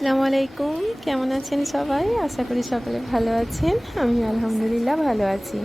আসসালামু আলাইকুম। কেমন আছেন সবাই? আশা করি সকলে ভালো আছেন। আমি আলহামদুলিল্লাহ ভালো আছি।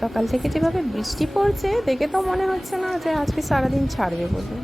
সকাল থেকে যেভাবে বৃষ্টি পড়ছে, দেখে তো মনে হচ্ছে না যে আজকে সারাদিন ছাড়বে বলে।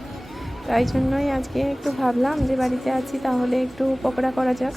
তাই জন্যই আজকে একটু ভাবলাম যে বাড়িতে আছি, তাহলে একটু পকোড়া করা যাক।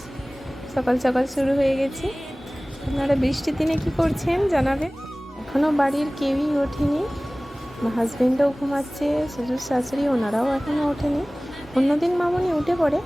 সকাল সকাল শুরু হয়ে গেছি। আপনারা বৃষ্টির দিনে কি করছেন জানাবেন? এখনও বাড়ির কেউই ওঠেনি। হাজবেন্ডও ঘুমাচ্ছে, শ্বশুর শাশুড়ি ওনারাও এখনও ওঠেনি। অন্যদিন মামনি উঠে পড়ে।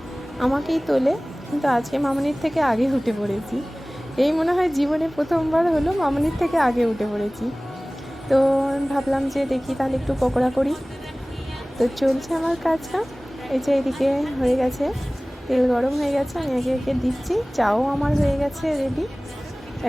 আমাকেই তোলে, কিন্তু আজকে মামনির থেকে আগে উঠে পড়েছি। এই মনে হয় জীবনে প্রথমবার হলো মামনির থেকে আগে উঠে পড়েছি। তো ভাবলাম যে দেখি তাহলে একটু পকোড়া করি। তো চলছে আমার কাজটা। এই যে এদিকে হয়ে গেছে, তেল গরম হয়ে গেছে, আমি একে একে দিচ্ছি। চাও আমার হয়ে গেছে রেডি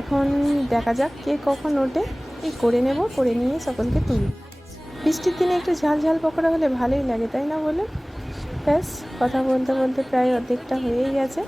এখন দেখা যাক কে কখন ওঠে। এই করে নেব, করে নিয়ে সকলকে তুলি। বৃষ্টির দিনে একটু ঝাল ঝাল পকোড়া হলে ভালোই লাগে, তাই না বলে? ব্যাস, কথা বলতে বলতে প্রায় অর্ধেকটা হয়েই গেছে।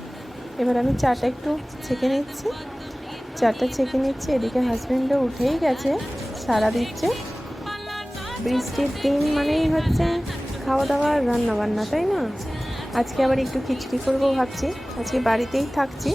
এবার আমি চাটা একটু ছেঁকে নিচ্ছি। চাটা ছেঁকে নিচ্ছি, এদিকে হাজব্যান্ডও উঠেই গেছে সারা দিচ্ছে। বৃষ্টির দিন মানেই হচ্ছে খাওয়া দাওয়া আর রান্না বান্না তাই না? আজকে আবার একটু খিচড়ি করব ভাবছি। আজকে বাড়িতেই থাকছি।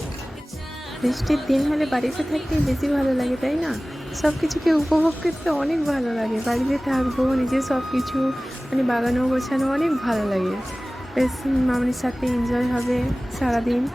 বৃষ্টির দিন হলে বাড়িতে থাকতেই বেশি ভালো লাগে, তাই না? সব কিছুকে উপভোগ করতে অনেক ভালো লাগে। বাড়িতে থাকব নিজে সব কিছু মানে বাগানো গোছানো অনেক ভালো লাগে। বেশ মামনির সাথে এনজয় হবে সারাদিন।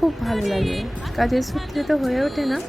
খুব ভালো লাগে। কাজের সূত্রে তো হয়ে ওঠে না।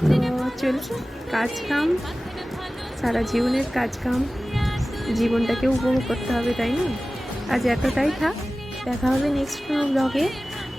তো চলছে কাজ কাম, সারা জীবনের কাজ কাম। জীবনটাকে উপভোগ করতে হবে, তাই না? আজ এতটাই থাক। দেখা হবে নেক্সট কোনো ব্লগে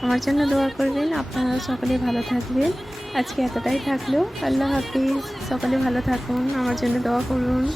আমার জন্য দোয়া করবেন। আপনারা সকলে ভালো থাকবেন। আজকে এতটাই থাকল। আল্লাহ হাফিজ। সকলে ভালো থাকুন। আমার জন্য দোয়া করুন।